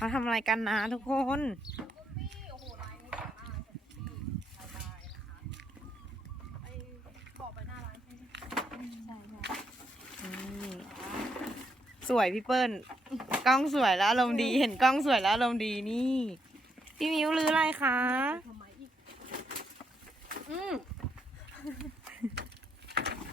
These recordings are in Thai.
เขาทำอะไรกันนะทุกคนปี้โอ้โหลายนี้สวยมากของปี้ลายบายนะคะไอ้บอกไปหน้าร้านใช่ไหมใช่ใช่นี่สวยพี่เปิ้ลกล้องสวยแล้วอารมณ์ดี เห็นกล้องสวยแล้วอารมณ์ดีนี่ พี่มิวลืออะไรคะทำไมอีกอืม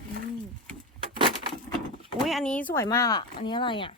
อืมอุ้ยอันนี้สวยมากอะ อันนี้อะไรอะ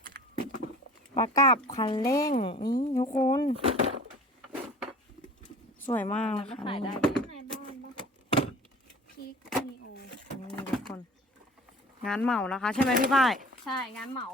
ปลากับคันเร่ง นี่ทุกคน สวยมากนะคะขายได้นี่ไหนบ้านบ้างพีคนีโอนี่ทุกคน งานเหมานะคะ ใช่ไหมพี่ป้าย ใช่งานเหมา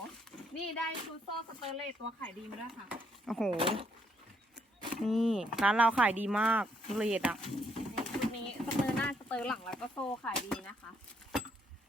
นี่ได้ชุดโซ่สเตอร์เลสตัวขายดีมาด้วยค่ะ โอ้โห นี่ร้านเราขายดีมากเลดอะนี่ชุดนี้สเตอร์หน้าสเตอร์หลังแล้วก็โซ่ขายดีนะคะ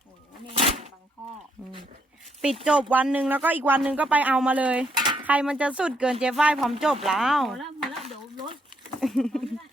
โอ้โหนี่บางท่ออืม ปิดจบวันหนึ่งแล้วก็อีกวันหนึ่งก็ไปเอามาเลย ใครมันจะสุดเกินเจ๊ฝ้ายพร้อมจบแล้ว พอแล้วพอแล้วเดี๋ยวรถไม่ได้